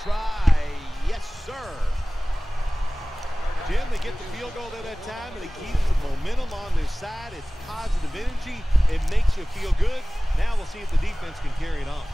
try. Yes, sir. Jim, they get the field goal at that time, and it keeps the momentum on their side. It's positive energy. It makes you feel good. Now we'll see if the defense can carry it on.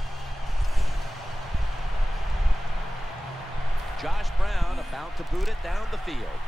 Josh Brown about to boot it down the field.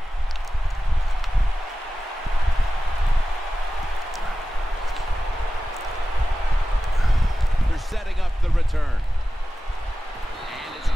They're setting up the return.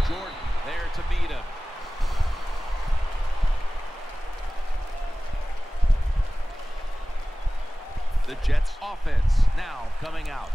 Jordan there to meet him. The Jets offense now coming out.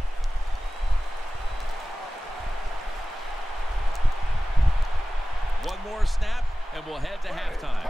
One more snap, and we'll head to halftime.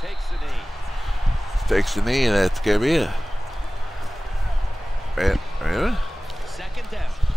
Takes the knee. Takes the knee, and that's gonna be it. Second down.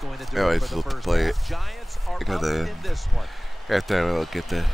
Going to do I just the to play half. it. Giants are up the- in this one. After we'll get the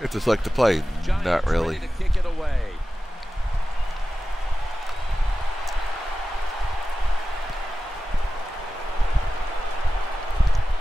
get to select the play. Giants Not really. ready to kick it away.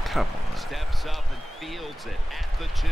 Come on. Steps up and fields it at the two.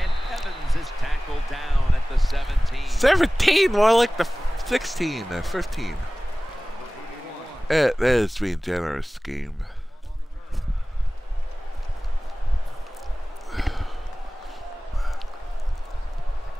And Evans is tackled down at the 17. 17, more like the 16, uh, 15. Eh, that, that is being generous game.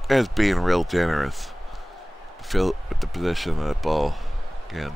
That's being real generous. Fill with the position of the ball again.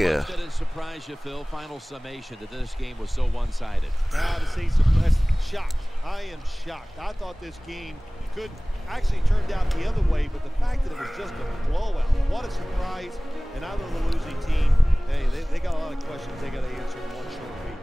Yeah. much did it surprise you, Phil? Final summation that this game was so one-sided. Now to say some that's shocked. I am shocked. I thought this game could actually turned out the other way, but the fact that it was just a blowout, what a surprise. And out of the losing team, hey, they, they got a lot of questions they got to answer in one short week.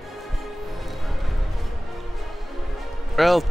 Well,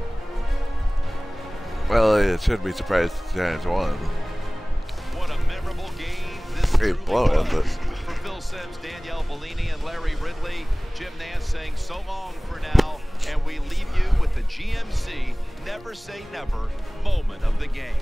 well, it shouldn't be surprised the Giants won. What a memorable game this Great truly blowout, but- For Phil Simms, Danielle Bellini, and Larry Ridley, Jim Nantz saying so long for now, and we leave you with the GMC Never Say Never moment of the game.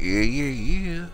Yeah, yeah, yeah.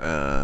Uh,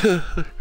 P. Uh, Yuck. Hello,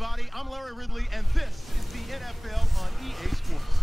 everybody. I'm Larry Ridley, and this is the NFL on EA Sports.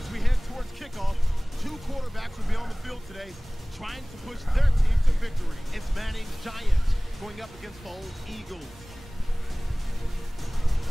As we head towards kickoff, two quarterbacks will be on the field today trying to push their team to victory. It's Manning's Giants going up against Foles Eagles.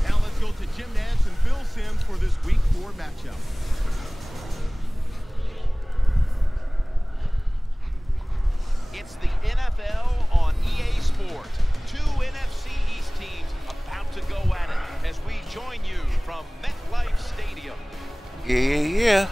Now let's go to Jim Nantz and Phil Simms for this Week 4 matchup. Yeah, yeah, yeah.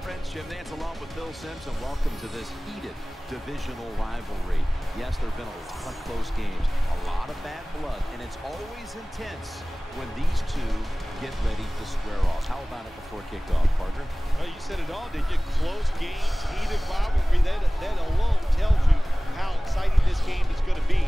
Friends, Jim Nantz along with Bill Simpson. Welcome to this heated divisional rivalry. Yes, there have been a lot of close games, a lot of bad blood, and it's always intense when these two get ready to square off. How about it before kickoff, partner? Well, you said it all, did you? Close games, heated rivalry. That, that alone tells you how exciting this game is going to be.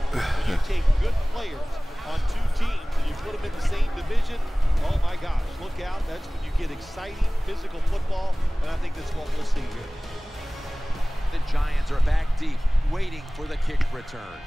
When you take good players on two teams and you put them in the same division, oh my gosh, look out. That's when you get exciting physical football, and I think that's what we'll see here. The Giants are back deep, waiting for the kick return.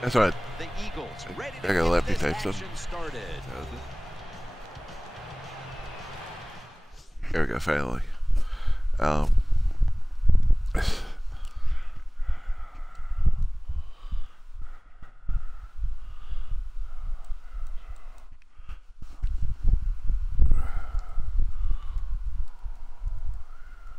That's right. The Eagles ready I to gotta let me this type some. started. There we go, finally. Um.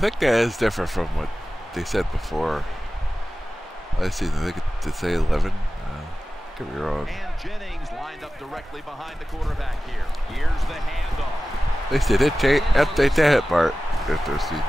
I think that is different from what they said before. Last season, I think it did say 11. Uh, could be wrong. And Jennings lined up directly behind the quarterback here. Here's the handoff. At least they did cha- update that part after season.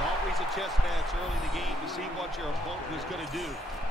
Always a chess match early in the game to see what your opponent is going to do.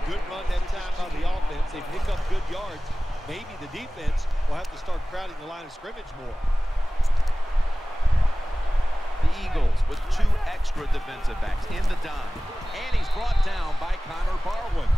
Good run that time by the offense. They pick up good yards. Maybe the defense will have to start crowding the line of scrimmage more. The Eagles with two extra defensive backs in the dime. And he's brought down by Connor Barwin.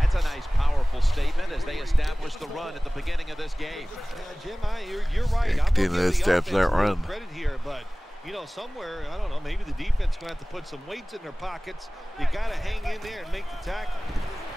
That's a nice, powerful statement as they establish the run at the beginning of this game. Yeah, Jim, I, you're, you're right. Yeah, I'm continue going to to establish that run. credit here, but you know, somewhere I don't know. Maybe the defense going to have to put some weights in their pockets. You got to hang in there and make the tackle.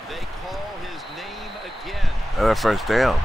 They call his name again. Another first down.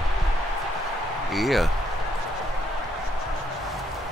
Yeah.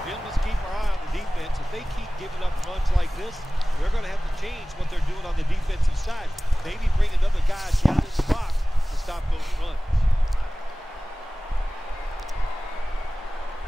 Jim, let's keep our eye on the defense. If they keep giving up runs like this, they're going to have to change what they're doing on the defensive side. Maybe bring another guy down in the box to stop those runs.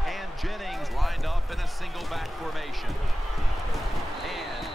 And Jennings lined up in a single back formation. And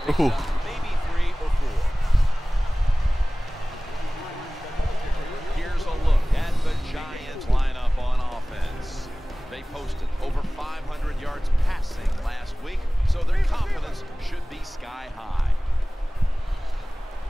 sky high.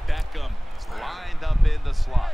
Beckham lined up in the slot.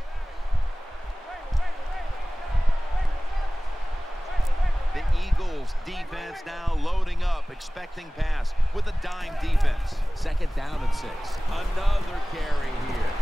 The Eagles defense now loading up, expecting pass with a dime defense. Second down and six. Another carry here.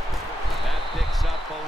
That picks up 11.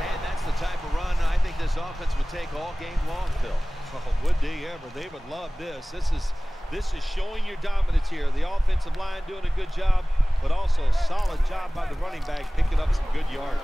And that's the type of run I think this offense would take all game long, Phil. Oh, would they ever? They would love this. This is this is showing your dominance here. The offensive line doing a good job, but also a solid job by the running back picking up some good yards.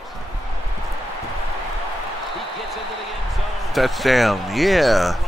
He gets into the end zone. Touchdown. Yeah.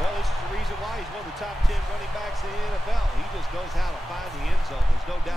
Well, this is the reason why he's one of the top 10 running backs in the NFL. He just knows how to find the end zone. There's no doubt.